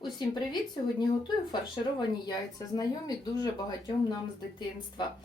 Усім привіт! Сьогодні готую фаршировані яйця, знайомі дуже багатьом нам з дитинства.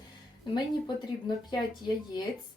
Мені потрібно 5 яєць,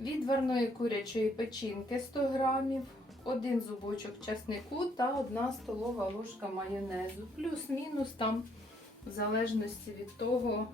відварної курячої печінки 100 грамів, один зубочок часнику та 1 столова ложка майонезу. Плюс-мінус там, в залежності від того,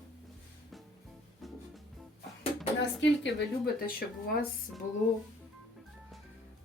наскільки ви любите, щоб у вас було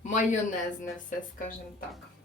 майонезне все, скажімо так.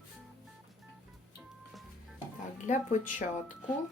Для початку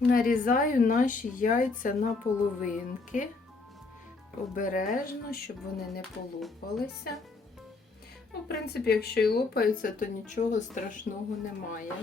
нарізаю наші яйця на половинки, обережно, щоб вони не полопалися. Ну, в принципі, якщо і лопаються, то нічого страшного немає.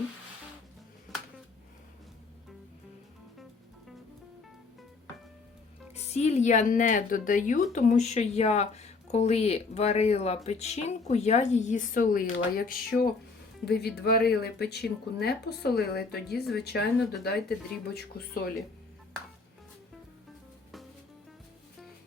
Сіль я не додаю, тому що я коли варила печінку, я її солила. Якщо ви відварили печінку, не посолили, тоді, звичайно, додайте дрібочку солі.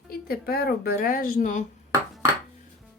І тепер обережно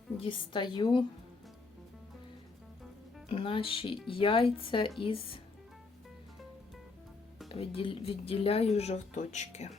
дістаю наші яйця із відділяю жовточки.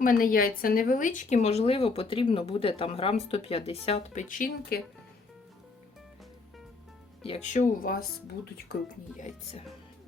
У мене яйця невеличкі, можливо, потрібно буде там грам 150 печінки, якщо у вас будуть крупні яйця.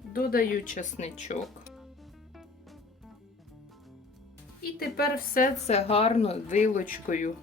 Додаю чесничок. І тепер все це гарно вилочкою,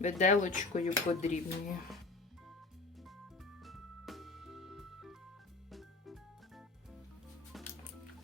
виделочкою подрібнюю.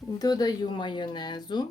Додаю майонезу.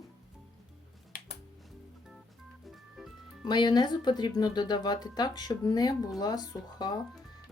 Майонезу потрібно додавати так, щоб не була суха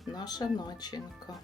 наша начинка.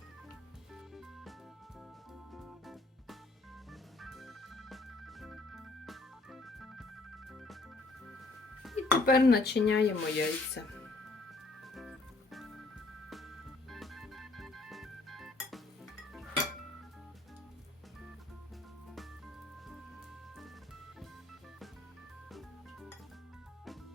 І тепер начиняємо яйця.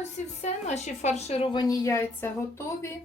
Ось і все. Наші фаршировані яйця готові.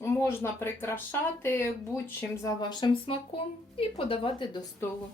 Можна прикрашати будь-чим за вашим смаком і подавати до столу.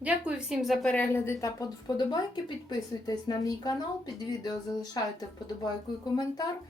Дякую всім за перегляди та вподобайки. Підписуйтесь на мій канал, під відео залишайте вподобайку і коментар,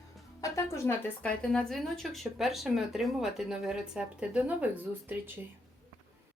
а також натискайте на дзвіночок, щоб першими отримувати нові рецепти. До нових зустрічей!